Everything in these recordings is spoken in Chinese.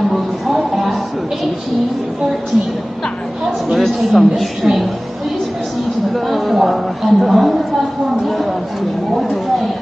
Amu Park S 1813. Passengers taking this train, please proceed to the platform and mind the platform to the loading.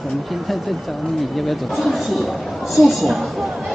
我们现在在找你，要不要走？敬请，谢谢。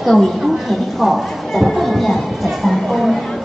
各位安田的后，在对面在三分，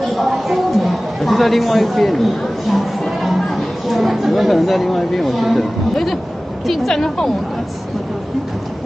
第二公园还是在另外一边第将负担满天。有没有可能在另外一边？我觉得对对，进站的后门。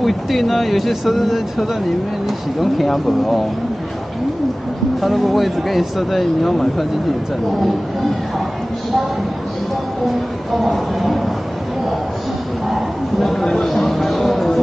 不一定啊，有些设置在车站里面，你始终听不哦。他如果位置给你设在你要买票进去的站里面，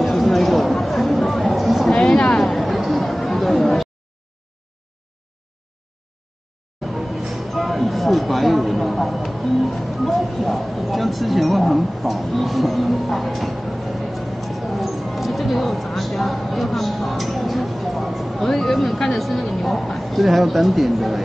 就是那个。哎啦，四百五呢，这样吃起来会很饱吗？这个又有炸虾，又汉堡。我原本看的是那个牛排。这里还有单点的嘞。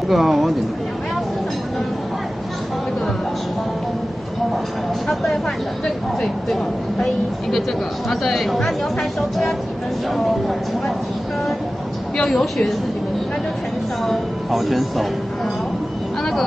这个啊，我要点这个。那个要兑换的，这这这个，可以。一个这个，啊对，那牛排收不要几分熟？请问几分？要有血的是几分？那就全收。好，选手。好，啊那个，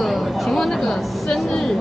请问那个生日，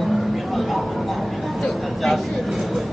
这个，没事，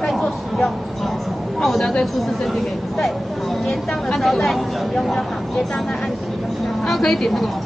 可以做使用。那我等下再出示证件给你。对，结账的时候再使用就好，结账再按使用就好。那可以点这个吗？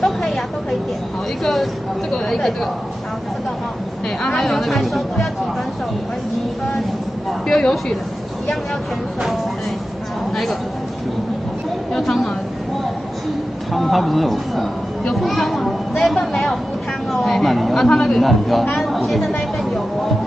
都可以啊，都可以点。好，一个这个，一个这个。好，这个哦。哎，啊还有那牛排收个，不要几分熟？请问几分？不要有血的。一样要全收。哎，哪一个？要汤吗？汤它不是有附？有附汤吗？这一份没有附汤哦。那你要，啊他那个那你就要他付先生那一份有哦。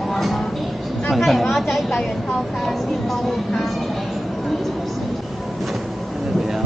那看有没有要加一百元套餐，面包肉汤。怎么样？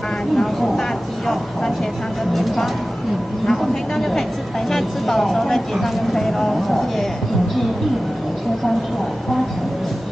啊，然后是大鸡肉、番茄汤跟面包。嗯，好，OK，这样就可以吃。等一下吃饱的时候再结账就可以喽，谢谢。第五节车厢处搭乘电梯。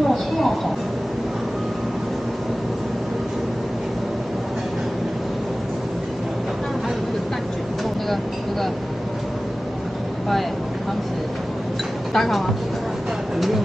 若需要转那还有那个蛋卷，那个那个，对，汤匙，打卡吗？不用了，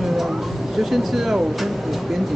你就先吃啊，我先我编辑。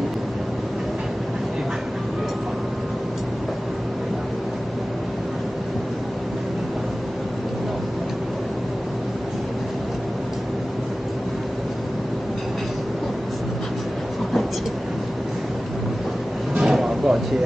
不好切。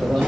走上去。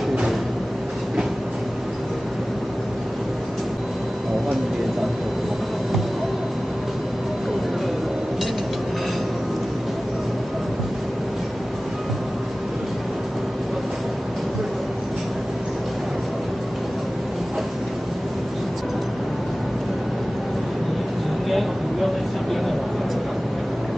好，换别张。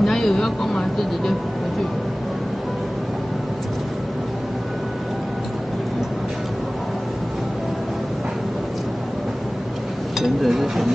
你还有要逛吗？就直接回去。前者是闲着。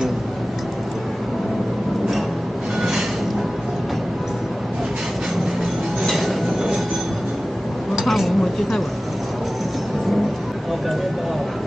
我怕我们回去太晚。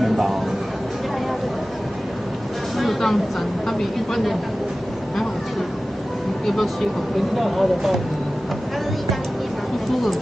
面包。没有这样沾，它比一般的还好吃。你要不要吃一口？它是意大利面吗？酥酥的，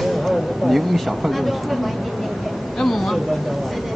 你用一小块那就就会晚一点点给。要猛啊！对对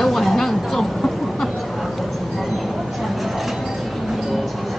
才晚上很重。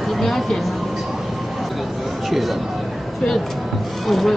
你不要剪啊，确认。确认，我会。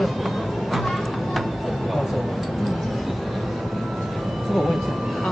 这个我问一下。啊，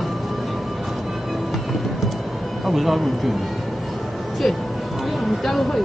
他不是要入券吗？去，你加入会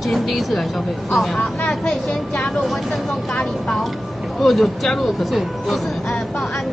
今今天第一次来消费。哦，好，那可以先加入温赠送咖喱包，我有加入，可是就是呃报案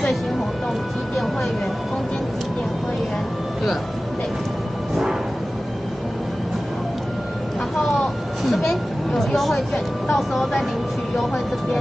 最新活动，几点会员，中间几点会员，对对。然后这边有优惠券，到时候再领取优惠这边，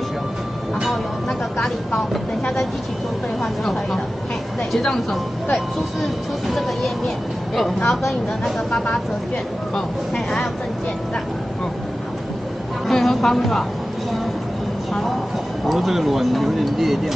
然后有那个咖喱包，等一下再一起做兑换就可以了。嘿，对。结账的时候。对，出示出示这个页面，哦然后跟你的那个八八折券，哦，嘿，还有证件这样。哦，可以喝咖啡吧？好我说这个卵有点裂掉。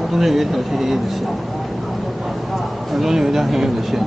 它中间有一条黑黑的线，它中间有一条黑黑的线。